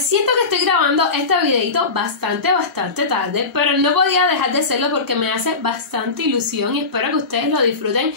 siento que estoy grabando este videito bastante, bastante tarde, pero no podía dejar de hacerlo porque me hace bastante ilusión y espero que ustedes lo disfruten.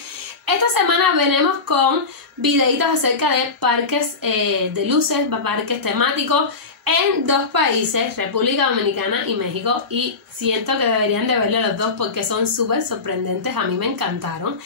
Esta semana venimos con videitos acerca de parques eh, de luces, parques temáticos en dos países, República Dominicana y México, y siento que deberían de verle los dos porque son súper sorprendentes, a mí me encantaron.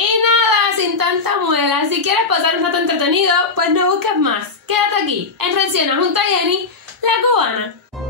Y nada, sin tanta muela, si quieres pasar un rato entretenido, pues no busques más. Quédate aquí, en Renciena junto a Jenny, la cubana.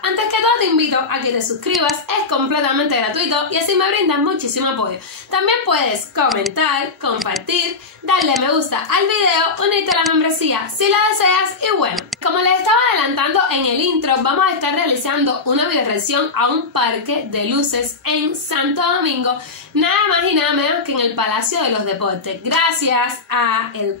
Antes que todo te invito a que te suscribas, es completamente gratuito y así me brindas muchísimo apoyo. También puedes comentar, compartir, darle me gusta al video, unirte a la membresía si la deseas y bueno, como les estaba adelantando en el intro, vamos a estar realizando una video reacción a un parque de luces en Santo Domingo, nada más y nada menos que en el Palacio de los Deportes, gracias a el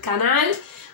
canal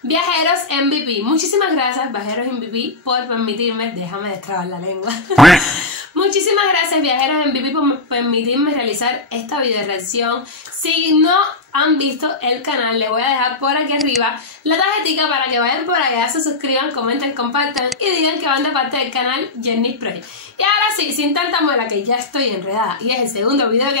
Viajeros MVP. Muchísimas gracias, Viajeros MVP, por permitirme, déjame destrabar la lengua. Muchísimas gracias, Viajeros MVP, por permitirme realizar esta video reacción. Si no han visto el canal, les voy a dejar por aquí arriba la tarjetita para que vayan por allá, se suscriban, comenten, compartan y digan que van de parte del canal Jenny Spray. Y ahora sí, sin tanta muela que ya estoy enredada y es el segundo video que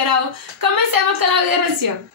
grabo, comencemos con la video reacción.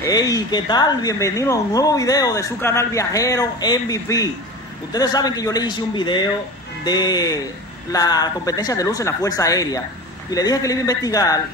Hey, ¿qué tal? Bienvenidos a un nuevo video de su canal Viajero MVP. Ustedes saben que yo le hice un video de la competencia de luz en la Fuerza Aérea y le dije que le iba a investigar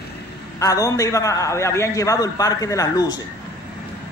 a dónde iban a- habían llevado el Parque de las Luces.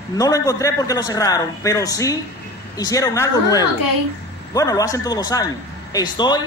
No lo encontré porque lo cerraron, pero sí hicieron algo Ah, nuevo. Bueno, lo hacen todos los años. Estoy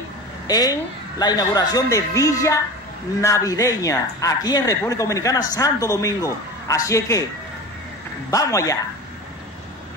en la inauguración de Villa Navideña, aquí en República Dominicana, Santo Domingo. Así es que, vamos allá.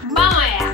Vamos allá.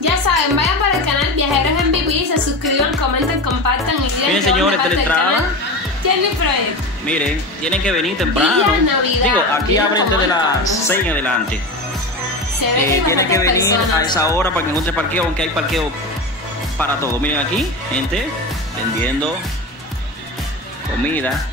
Ya saben, vayan para el canal Viajeros MVP, se suscriban, comenten, compartan y digan Miren, señores, canal Jenny Spray. Miren, tienen que venir temprano. Digo, aquí abren desde las personas. 6 en adelante. Se ve Eh, tienen que venir personas. a esa hora para que encuentre parqueo, aunque hay parqueo para todo. Miren aquí, gente, vendiendo comida.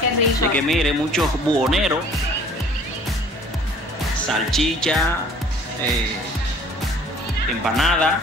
Qué rico. Así que miren, muchos buhoneros, salchicha, eh, empanada,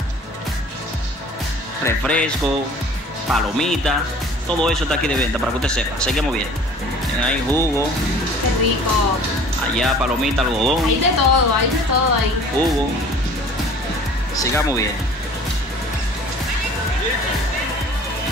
refresco, palomita, todo eso está aquí de venta para que usted sepa. Seguimos bien. Hay jugo, Qué rico. allá palomita, algodón, Hay de todo, hay de todo ahí. jugo. Sigamos bien.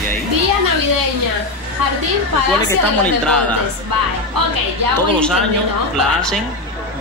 Y ahí. Villa navideña. Jardín Palacio Recuerden que estamos de en la entrada. Deportes. Bye. Ok, ya Todos los años ¿no? la hacen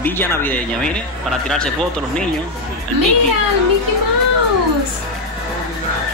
Villa Navideña, mire, para tirarse fotos los niños. El Mickey. Mira, el Mickey Mouse.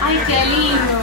Ay, qué lindo.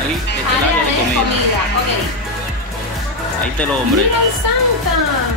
Ahí está el Área de comida. Ahí está el hombre. Mira el Santa.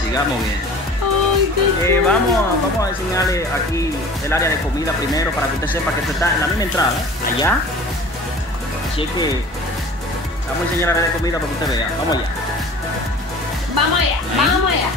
Sigamos bien. Ay, qué Eh, vamos, a- vamos a enseñarle aquí el área de comida primero para que usted sepa que esto está en la misma entrada, ¿eh? allá. Así que vamos a enseñar el área de comida para que usted vea. Vamos allá. Vamos allá, vamos allá.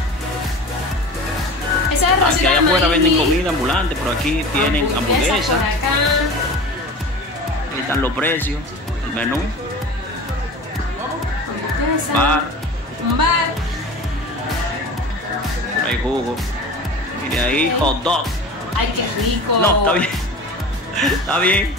Esa es Aquí allá afuera venden comida ambulante, pero aquí tienen hamburguesas. Ahí están los precios, el menú, Hamburguesa. bar, Un bar. hay jugo. Mire ahí, hot dog. Ay, qué rico. No, está bien. Está bien.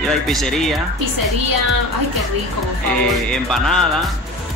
Mira, hay pizzería, Pizzería. Ay, qué rico, por favor. eh, empanada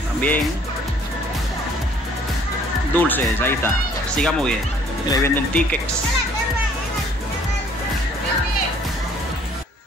también. Dulces, ahí está. Sigamos bien. Mira, ahí venden tickets.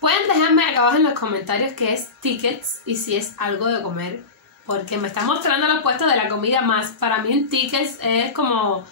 Pueden dejarme acá abajo en los comentarios qué es tickets y si es algo de comer. Porque me están mostrando los puestos de la comida más. Para mí un tickets es como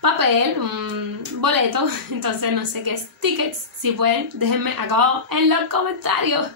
papel, un boleto. Entonces no sé qué es tickets. Si pueden, déjenme acá abajo en los comentarios.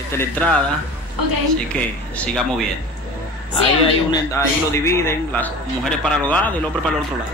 Esta es la entrada. Ok. Así que sigamos bien. Ahí, hay una, ahí lo dividen, las mujeres para los lados y el hombre para el otro lado.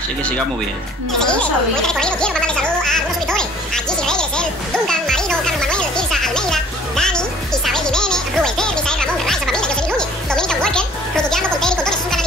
Así que sigamos bien. No, muy rico, quiero mandarle saludos a algunos auditores. A Gigi Reyes, Duncan, Marino, Carlos Manuel, Tirsa Almeida, Dani, Isabel Jiménez, Rubén Ter, Misael Ramón, Raiza Familia, Jocelyn Núñez, Dominican Walker, Producteando con Terry, con Torres, un canal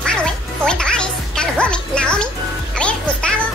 Manuel, Joel Tavares, Carlos Gómez, Naomi, a ver, Gustavo,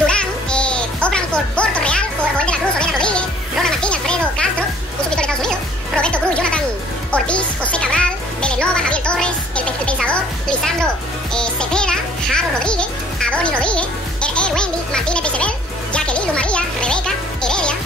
Durán, eh, obran por Puerto Real, por Joel de la Cruz, Olena Rodríguez, Rona Martín, Alfredo Castro, un suscriptor de Estados Unidos, Roberto Cruz, Jonathan Ortiz, José Cabral, Belenova, Javier Torres, el, Pe- el Pensador, Lisandro eh, Cepeda, Jaro Rodríguez, Adoni Rodríguez, Er Er Wendy, Martínez Becebel, Jacqueline Luz María, Rebeca, Heredia,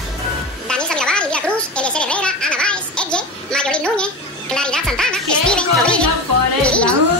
Daniel Sabiabar, Lidia Cruz, Eliezer Herrera, Ana Báez, Edge, Mayolín Núñez, Claridad Santana, ¡Qué Steven Rodríguez, el Mirino!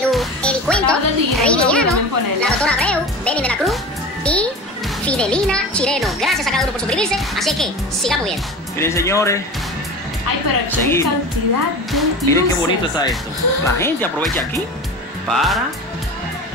Edu, Eddie Cuento, Acabo de decir, Rey no, Villano, también ponerla. la doctora Abreu, Benny de la Cruz y Fidelina Chireno. Gracias a cada uno por suscribirse, así que sigamos bien. Miren, señores, Ay, pero qué Seguimos. cantidad de miren qué bonito está esto. La gente aprovecha aquí para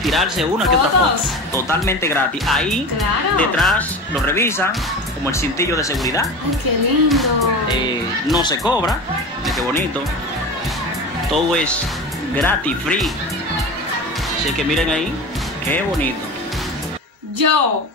tirarse una que otra foto. Totalmente gratis. Ahí, Claro. detrás, lo revisan como el cintillo de seguridad. Ay, qué lindo. Eh, no se cobra. Miren qué bonito. Todo es gratis, free. Así que miren ahí, qué bonito. Yo.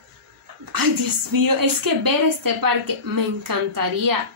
Ay, Dios mío, es que ver este parque me encantaría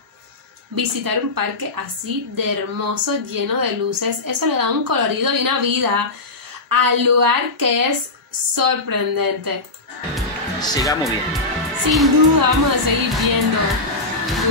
visitar un parque así de hermoso, lleno de luces. Eso le da un colorido y una vida al lugar que es sorprendente. Sigamos bien. Sin duda vamos a seguir viendo.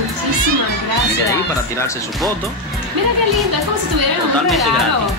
Muchísimas gracias. Mire ahí para tirarse su foto. Mira qué lindo, es como si tuvieran un Totalmente regalo. gratis.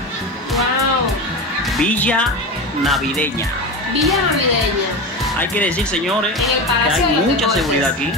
Wow. Villa Navideña. Villa navideña. Hay que decir, señores, que hay de mucha seguridad aquí.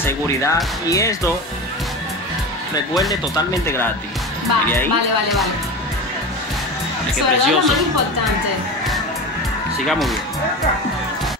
Seguridad. Y esto, recuerde, totalmente gratis. Va, vale, vale, vale. Mire qué Sobre todo lo precioso. más importante. Sigamos bien.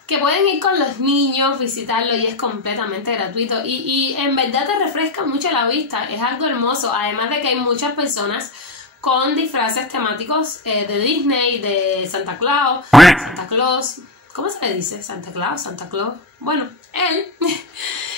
Que pueden ir con los niños, visitarlo y es completamente gratuito. Y, y en verdad te refresca mucho la vista, es algo hermoso. Además de que hay muchas personas con disfraces temáticos eh, de Disney, de Santa Claus, Santa Claus, ¿cómo se le dice? Santa Claus, Santa Claus. Bueno, él.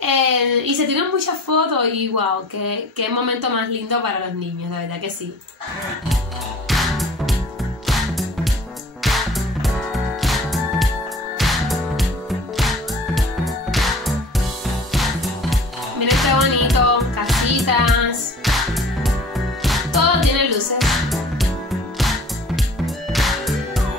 Eh, y se tiran muchas fotos y wow, qué, qué momento más lindo para los niños, de verdad que sí.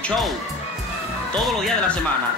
Show, todos los días de la semana,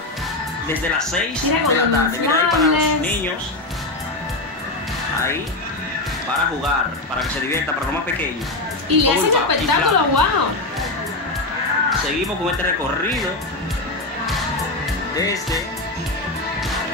desde las 6 Mira, de la tarde. Mira ahí para los niños, ahí, para jugar, para que se diviertan, para los más pequeños. Y le hacen espectáculo, wow. Seguimos con este recorrido desde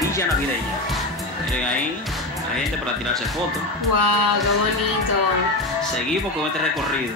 Villa Navideña. Miren ahí, la gente para tirarse fotos. Wow, qué bonito. Seguimos con este recorrido.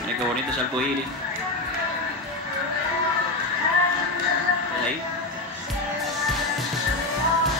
Miren qué bonito ese arco iris.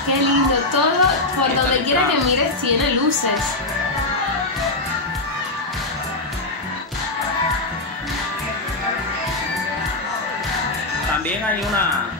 Qué lindo. Todo, por donde quiera que mires, tiene luces. También hay una,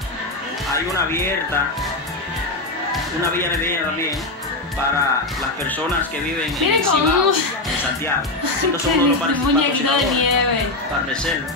hay una abierta, una villa navideña también para las personas que viven en el Cibao, en Santiago. Estos son de los muñequito de nieve. para reserva.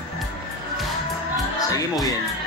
Seguimos bien.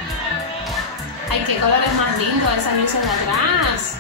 Ay, qué colores más lindos esas luces de atrás.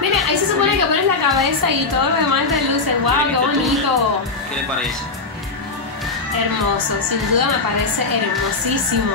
Mira, ahí se supone que pones la cabeza y todo lo demás de luces. Wow, qué bonito. ¿Qué le parece? Hermoso, sin duda me parece hermosísimo.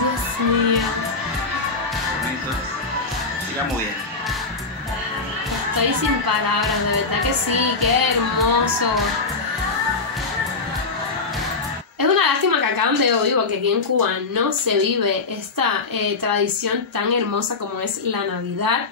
Dios mío, Bonito. Sigamos bien. estoy sin palabras, de verdad que sí, qué hermoso. Lástima que acá donde yo vivo, que aquí en Cuba no se vive esta eh, tradición tan hermosa como es la Navidad.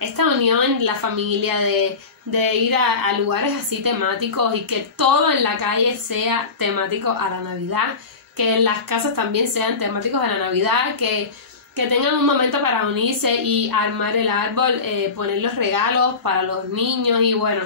Esta unión en la familia de, de ir a, a lugares así temáticos y que todo en la calle sea temático a la Navidad, que en las casas también sean temáticos a la Navidad, que, que tengan un momento para unirse y armar el árbol, eh, poner los regalos para los niños y bueno,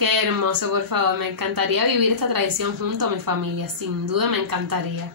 Qué hermoso, por favor. Me encantaría vivir esta tradición junto a mi familia. Sin duda me encantaría.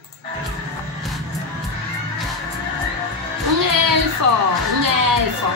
Un elfo, un elfo.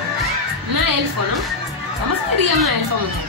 Una elfo, ¿no? ¿Cómo se diría una elfo, mujer?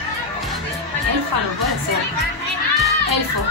Elfa no puede ser. Elfo.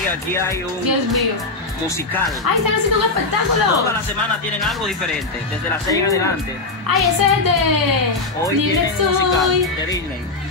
Y aquí hay un Dios mío. musical. ¡Ay, están haciendo un Toda espectáculo! la semana tienen algo diferente, desde las 6 en adelante. ¡Ay, ese es de... Hoy Libre tienen un musical soy! de Disney.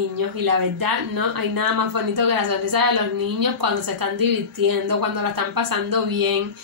Niños y la verdad no hay nada más bonito que la sonrisa de los niños cuando se están divirtiendo, cuando la están pasando bien.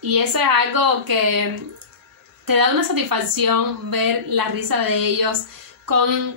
Y eso es algo que te da una satisfacción ver la risa de ellos con,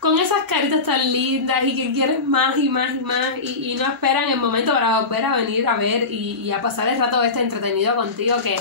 con esas caritas tan lindas y que quieren más y más y más y, y no esperan el momento para volver a venir a ver y, y a pasar el rato este entretenido contigo que...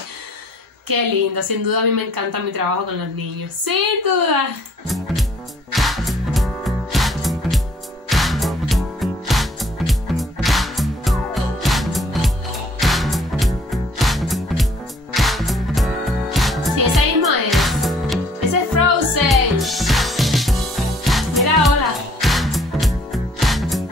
Qué lindo, sin duda a mí me encanta mi trabajo con los niños. Sin duda.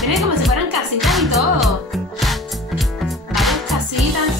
Miren como si fueran casitas y todo. Varias casitas.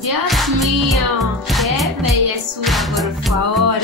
Dios mío, qué bellezura, por favor.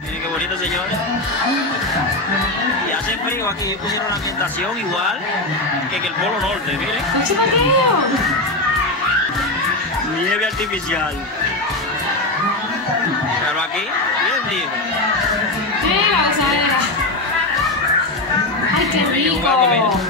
Miren qué bonito, señores. Y hace frío aquí. Pusieron la ambientación igual que el Polo Norte. Miren, ¡Escucha Mateo! nieve artificial. Pero aquí, bien lindo. Mira gozadera. ¡Ay, qué rico!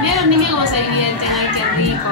Mira los niños cómo se divierten, ¡ay, qué rico!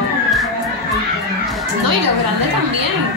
No, y los grandes también.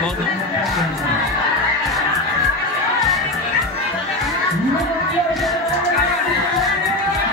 Y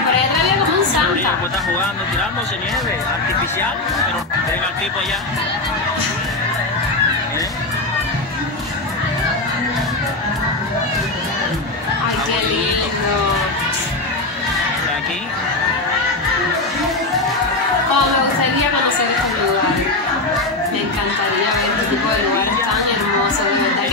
por ahí atrás había como un Santa. están jugando, tirándose nieve artificial, pero ven al tipo allá.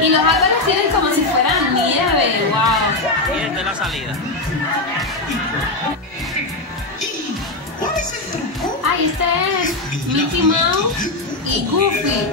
Y los árboles tienen como si fueran nieve, wow. Y esta es la salida. ¿Cuál es el truco? Ay, este es Mickey Mouse y Goofy.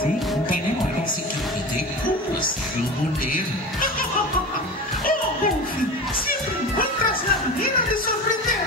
Sí, tenemos así que repite. ¿Cómo hacerlo poner? ¡Oh, Goofy! Siempre encuentras la manera de sorprender.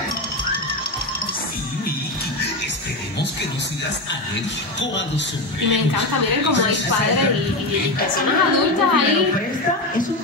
Esperemos que no seas alérgico a los sombreros. Y me encanta, miren cómo hay padres y, y personas adultas ahí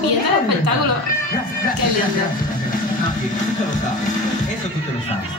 viendo el espectáculo. Qué lindo. Tú te lo sabes. Eso tú te lo sabes.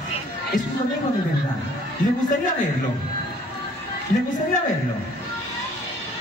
Es un conejo de verdad. ¿Le gustaría verlo? ¿Le gustaría verlo?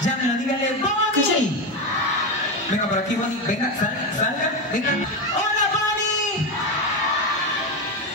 Llámenlo, díganle, ¡Bonnie! Venga por aquí, Bonnie. Venga, salga, salga. Venga. ¡Hola, Bonnie!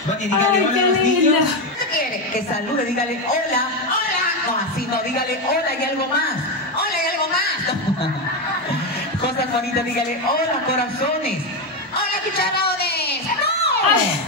Bonnie, dígale Ay, hola a los niños. Linda. ¿Qué quiere? Que salude, dígale hola. ¡Hola! No, así no, dígale hola y algo más. ¡Hola y algo más! Cosas bonitas, dígale hola, corazones. ¡Hola, cucharones! ¡No! Ay.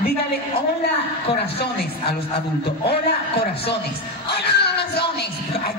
Dígale hola, corazones a los adultos. Hola, corazones. ¡Hola, corazones! Ay,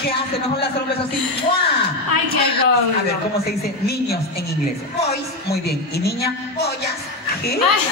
¿qué hace? Mejor las hombres así. ¡Mua! Ay, qué A ver. ¿cómo se dice niños en inglés? Boys. Muy bien. ¿Y niña? Boyas. ¿Qué? Ay,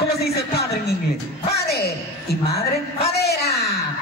¿Cómo se dice padre en inglés? Padre. ¿Y madre? Madera.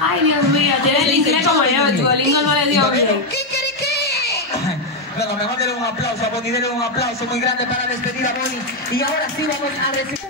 ay, Dios mío, tiene el inglés como yo, el Duolingo no le dio bien. Bueno, mejor denle un aplauso a Bonnie, denle un aplauso muy grande para despedir a Bonnie. Y ahora sí vamos a recibir...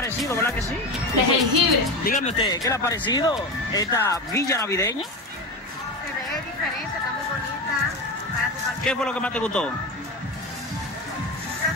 parecido, ¿verdad que sí? de jengibre. Dígame usted, ¿qué le ha parecido esta villa navideña? Se ve diferente, está muy bonita. Para. ¿Qué fue lo que más te gustó? Lo que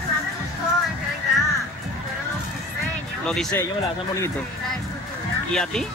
más me gustó en realidad fueron los diseños Los diseños, ¿verdad? Están bonitos. ¿Y a ti?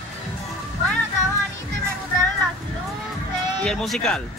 Bueno, está bonito y me gustaron las luces. ¿Y el musical?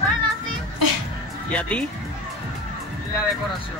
Bueno, sí. ¿Y a ti? La decoración,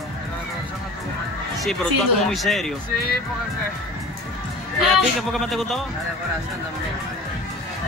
Sí, pero tú estás como muy serio. Sí, porque ¿Y a ti qué fue que más te gustó? La decoración también.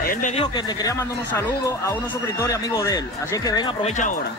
Él me dijo que le quería mandar unos saludos a unos suscriptores amigos de él. Así que ven, aprovecha ahora.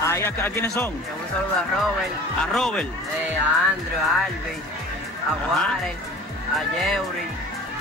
Ahí, ¿a, a quiénes son? Un saludo a Robert, A Robert. eh, a Andrew, a Alvin, a. Warren, a Yeuri,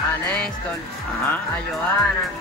a Néstor, Ajá. a Johanna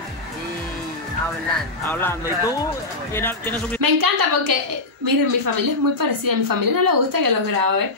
y a Orlando. Hablando. ¿Y tú? ¿Tienes, tienes suscriptores? Me encanta porque, eh, miren, mi familia es muy parecida. A mi familia no le gusta que los grabe.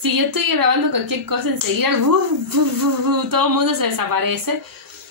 Si yo estoy grabando cualquier cosa, enseguida uf, uf, uf, todo el mundo se desaparece.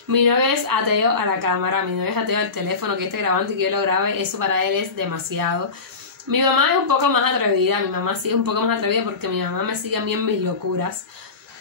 Mi novio es ateo a la cámara, mi novio es ateo al teléfono que esté grabando y que yo lo grabe. Eso para él es demasiado. Mi mamá es un poco más atrevida, mi mamá sí es un poco más atrevida porque mi mamá me sigue a mí en mis locuras.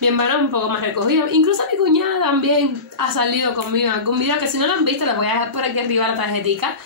Mi hermano es un poco más recogido. Incluso mi cuñada también ha salido conmigo en algún video que si no lo han visto les voy a dejar por aquí arriba la tarjetica.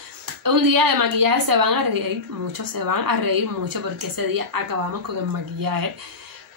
Un día de maquillaje se van a reír mucho, se van a reír mucho porque ese día acabamos con el maquillaje.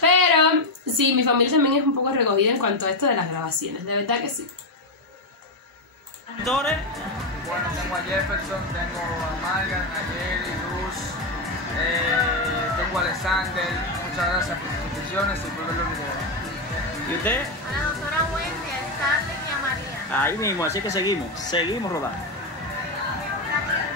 Pero sí, mi familia también es un poco recogida en cuanto a esto de las grabaciones, de verdad que sí. suscriptores? Bueno, tengo a Jefferson, tengo a Margan, a Jerry, Luz, eh, tengo a Alexander. Muchas gracias por sus suscripciones y por ver los videos. ¿Y usted? A la doctora Wendy, a Stanley y a María. Ahí mismo, así que seguimos, seguimos rodando.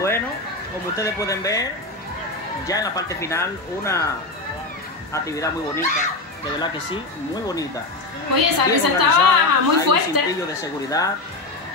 Bueno, como ustedes pueden ver, ya en la parte final, una actividad muy bonita, de verdad que sí, muy bonita. Oye, organizada, estaba muy hay fuerte. de seguridad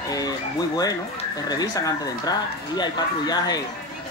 eh, muy bueno, te revisan antes de entrar y hay patrullaje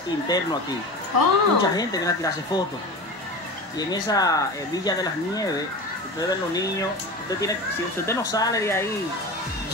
interno aquí. Oh. Mucha gente viene a tirarse fotos. Y en esa eh, Villa de las Nieves, ustedes ven los niños, usted tiene, si usted no sale de ahí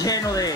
lleno de,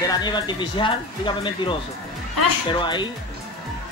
de la nieve artificial, dígame mentiroso. Pero ahí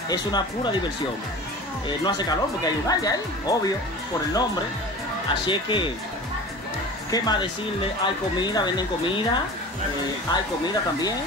es una pura diversión. Eh, no hace calor porque hay un aire ahí, obvio, por el nombre. Así es que, ¿qué más decirle? Hay comida, venden comida, eh, hay comida también,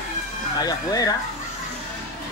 allá afuera.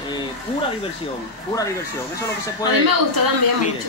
Eh, pura diversión, pura diversión. Eso es lo que se a puede. mí me gustó también mucho.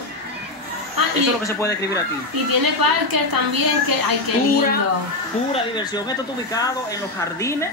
Ah, Eso y, es lo que se puede escribir aquí. y tiene parques también que, ay, qué Pura, lindo. pura diversión. Esto está ubicado en los jardines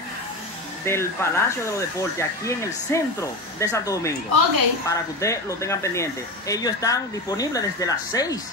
del Palacio de los Deportes, aquí en el centro de Santo Domingo. Ok. Para que ustedes lo tengan pendiente. Ellos están disponibles desde las 6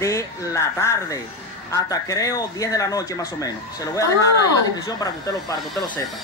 de la tarde hasta creo 10 de la noche más o menos. Se lo voy a dejar ahí en la Oh. descripción para que usted lo, para que usted lo sepa.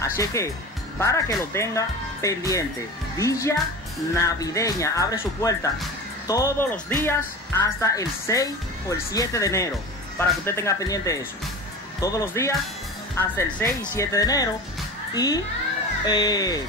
Así que, para que lo tenga pendiente, Villa Navideña abre su puerta todos los días hasta el 6 o el 7 de enero. Para que usted tenga pendiente eso. Todos los días hasta el 6 y 7 de enero. Y eh,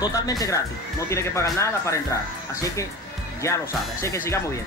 totalmente gratis. No tiene que pagar nada para entrar. Así que ya lo sabe. Así que sigamos bien.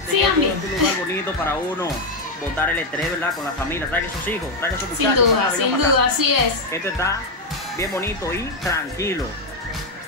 Este bien. es un lugar bonito para uno botar el estrés, ¿verdad? Con la familia. Traiga a sus hijos, traiga a sus Sin muchachos. duda, sin para acá. duda, así es. Esto está bien bonito y tranquilo.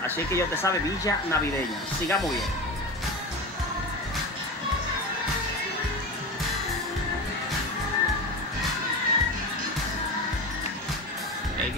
Así que ya usted sabe, Villa Navideña. Sigamos bien.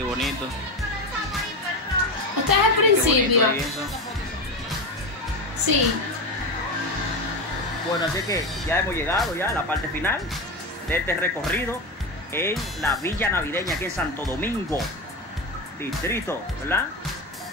Qué bonito. Este es el principio. Sí. Bueno, así que ya hemos llegado ya a la parte final de este recorrido en la Villa Navideña aquí en Santo Domingo, distrito, ¿verdad?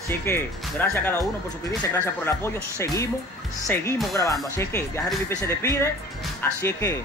Así que gracias a cada uno por suscribirse, gracias por el apoyo. Seguimos, seguimos grabando. Así que Viajar VIP se despide. Así que,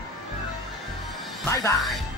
bye bye.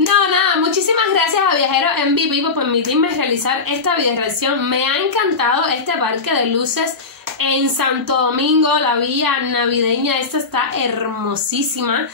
No, nada, muchísimas gracias a Viajeros MVP por permitirme realizar esta video reacción. Me ha encantado este parque de luces en Santo Domingo, la villa navideña. Esta está hermosísima.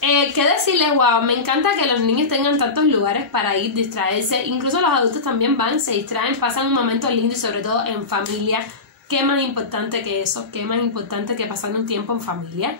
Eh, ¿Qué decirles? Wow, me encanta que los niños tengan tantos lugares para ir, distraerse. Incluso los adultos también van, se distraen, pasan un momento lindo y sobre todo en familia. ¿Qué más importante que eso? ¿Qué más importante que pasar un tiempo en familia?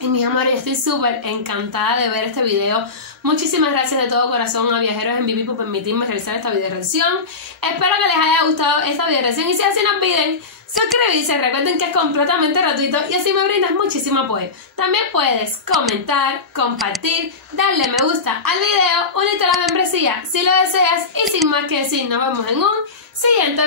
Y mis amores, estoy súper encantada de ver este video. Muchísimas gracias de todo corazón a Viajeros en Vivi por permitirme realizar esta video reacción. Espero que les haya gustado esta video reacción y si así no olviden suscribirse. Recuerden que es completamente gratuito y así me brindas muchísimo apoyo. También puedes comentar, compartir, darle me gusta al video, unirte a la membresía si lo deseas y sin más que decir, nos vemos en un siguiente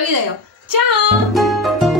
video. ¡Chao!